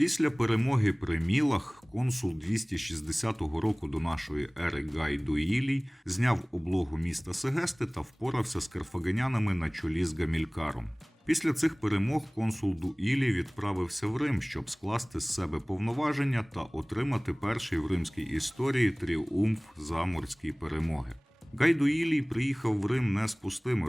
Після перемоги при Мілах консул 260 року до нашої ери Гай Дуїлій зняв облогу міста Сегести та впорався з карфагенянами на чолі з Гамількаром. Після цих перемог консул Дуїлій відправився в Рим, щоб скласти з себе повноваження та отримати перший в римській історії тріумф заморські перемоги. Гай Дуїлій приїхав в Рим не з пустими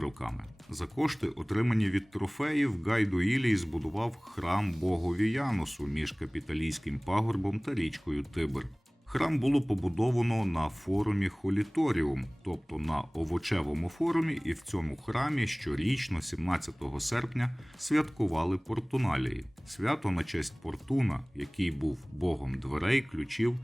руками. За кошти, отримані від трофеїв, Гай Дуїлій збудував храм богові Яносу між капіталійським пагорбом та річкою Тибр. Храм було побудовано на форумі Холіторіум, тобто на овочевому форумі, і в цьому храмі щорічно, 17 серпня, святкували Портуналії, свято на честь Портуна, який був богом дверей, ключів,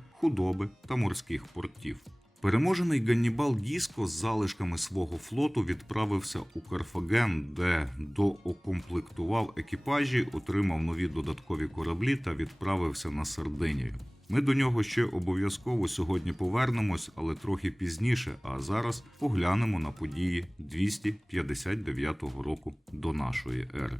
худоби та морських портів. Переможений Ганнібал Гіско з залишками свого флоту відправився у Карфаген, де доокомплектував екіпажі, отримав нові додаткові кораблі та відправився на Сардинію. Ми до нього ще обов'язково сьогодні повернемось, але трохи пізніше. А зараз поглянемо на події 259 року до нашої ери.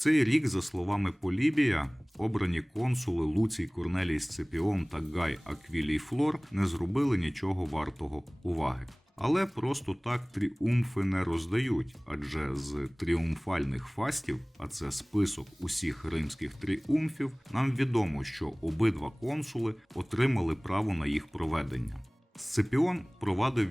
Цей рік, за словами Полібія, обрані консули Луцій Корнелій Сципіон та Гай Аквілій Флор не зробили нічого вартого уваги. Але просто так тріумфи не роздають, адже з тріумфальних фастів, а це список усіх римських тріумфів, нам відомо, що обидва консули отримали право на їх проведення. Сципіон провадив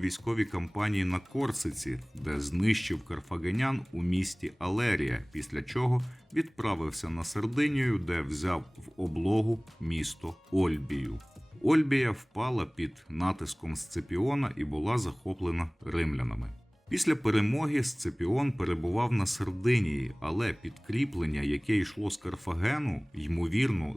військові кампанії на Корсиці, де знищив карфагенян у місті Алерія, після чого відправився на Сардинію, де взяв в облогу місто Ольбію. Ольбія впала під натиском Сципіона і була захоплена римлянами. Після перемоги Сципіон перебував на Сардинії, але підкріплення, яке йшло з Карфагену, ймовірно,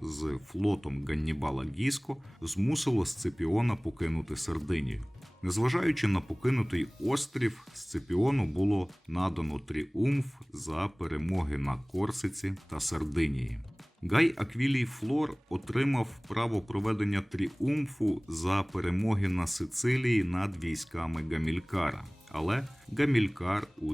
з флотом Ганнібала Гіско, змусило Сципіона покинути Сардинію. Незважаючи на покинутий острів, Сципіону було надано тріумф за перемоги на Корсиці та Сардинії. Гай Аквілій Флор отримав право проведення тріумфу за перемоги на Сицилії над військами Гамількара. Але Гамількар у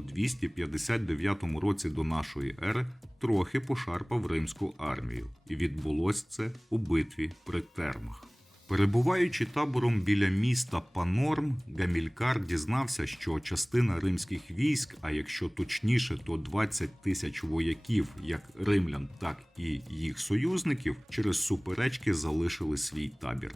259 році до нашої ери трохи пошарпав римську армію, і відбулось це у битві при термах. Перебуваючи табором біля міста Панорм, Гамількар дізнався, що частина римських військ, а якщо точніше, то 20 тисяч вояків, як римлян, так і їх союзників, через суперечки залишили свій табір.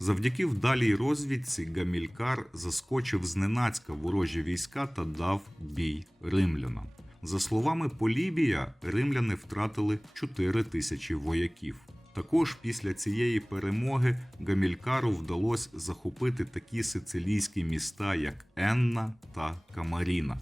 Завдяки вдалій розвідці Гамількар заскочив зненацька ворожі війська та дав бій римлянам. За словами Полібія, римляни втратили 4 тисячі вояків. Також після цієї перемоги Гамількару вдалося захопити такі сицилійські міста, як Енна та Камаріна.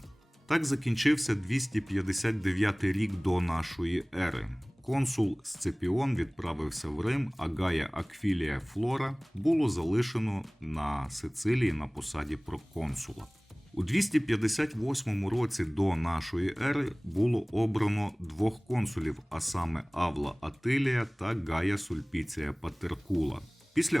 Так закінчився 259 рік до нашої ери. Консул Сципіон відправився в Рим, а Гая Аквілія Флора було залишено на Сицилії на посаді проконсула. У 258 році до нашої ери було обрано двох консулів, а саме Авла Атилія та Гая Сульпіція Патеркула. Після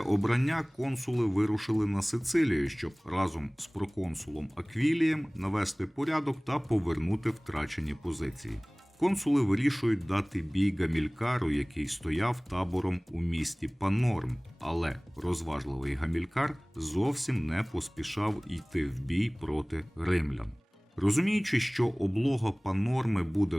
обрання консули вирушили на Сицилію, щоб разом з проконсулом Аквілієм навести порядок та повернути втрачені позиції. Консули вирішують дати бій Гамількару, який стояв табором у місті Панорм, але розважливий Гамількар зовсім не поспішав йти в бій проти римлян. Розуміючи, що облога панорми буде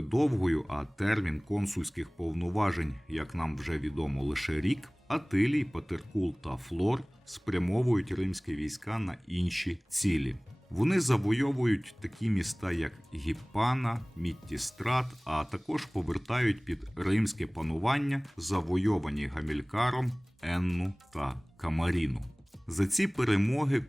довгою, а термін консульських повноважень, як нам вже відомо, лише рік, Атилій, Патеркул та Флор спрямовують римські війська на інші цілі. Вони завойовують такі міста, як Гіппана, Міттістрат, а також повертають під римське панування завойовані Гамількаром, Енну та Камаріну. За ці перемоги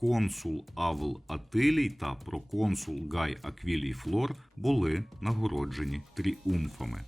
консул Авл Атилій та проконсул Гай Аквілій Флор були нагороджені тріумфами.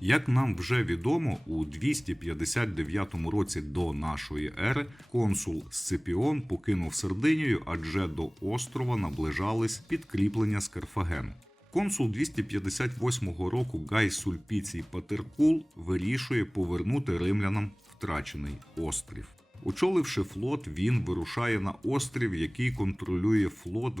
Як нам вже відомо, у 259 році до нашої ери консул Сципіон покинув Сардинію, адже до острова наближались підкріплення з Карфагену. Консул 258 року Гай Сульпіцій Патеркул вирішує повернути римлянам втрачений острів. Очоливши флот, він вирушає на острів, який контролює флот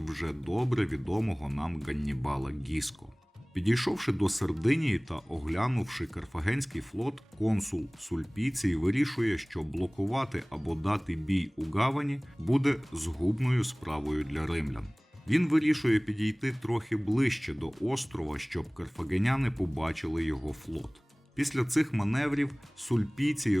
вже добре відомого нам Ганнібала Гіско. Підійшовши до Сардинії та оглянувши карфагенський флот, консул Сульпіцій вирішує, що блокувати або дати бій у гавані буде згубною справою для римлян. Він вирішує підійти трохи ближче до острова, щоб карфагеняни побачили його флот. Після цих маневрів Сульпіцій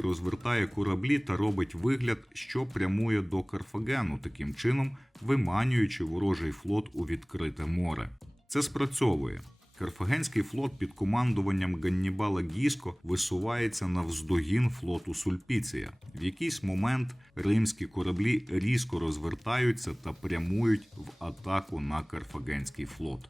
розвертає кораблі та робить вигляд, що прямує до Карфагену, таким чином виманюючи ворожий флот у відкрите море. Це спрацьовує. Карфагенський флот під командуванням Ганнібала Гіско висувається навздогін флоту Сульпіція. В якийсь момент римські кораблі різко розвертаються та прямують в атаку на карфагенський флот.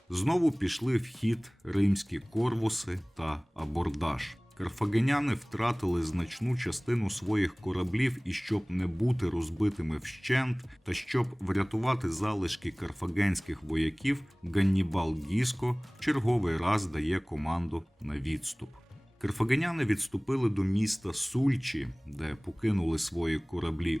Знову пішли в хід римські корвуси та абордаж. Карфагеняни втратили значну частину своїх кораблів, і щоб не бути розбитими вщент, та щоб врятувати залишки карфагенських вояків, Ганнібал Гіско черговий раз дає команду на відступ. Карфагеняни відступили до міста Сульчі, де покинули свої кораблі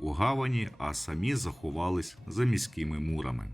у гавані, а самі заховались за міськими мурами.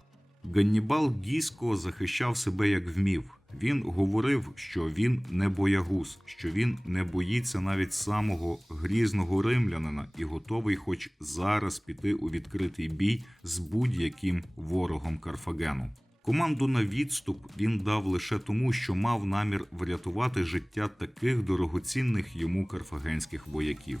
Ганнібал Гіско захищав себе як вмів. Він говорив, що він не боягуз, що він не боїться навіть самого грізного римлянина і готовий, хоч зараз піти у відкритий бій з будь-яким ворогом Карфагену. Команду на відступ він дав лише тому, що мав намір врятувати життя таких дорогоцінних йому карфагенських вояків.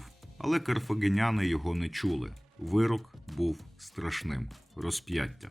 Але карфагеняни його не чули. Вирок був страшним розп'яття.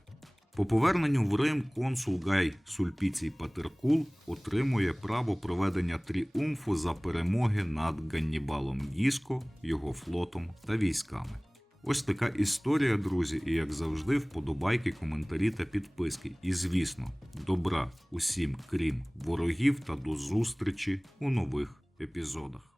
По поверненню в Рим консул Гай Сульпіцій Патеркул отримує право проведення тріумфу за перемоги над Ганнібалом Гіско, його флотом та військами. Ось така історія, друзі, і як завжди, вподобайки, коментарі та підписки. І звісно, добра усім, крім ворогів, та до зустрічі у нових епізодах.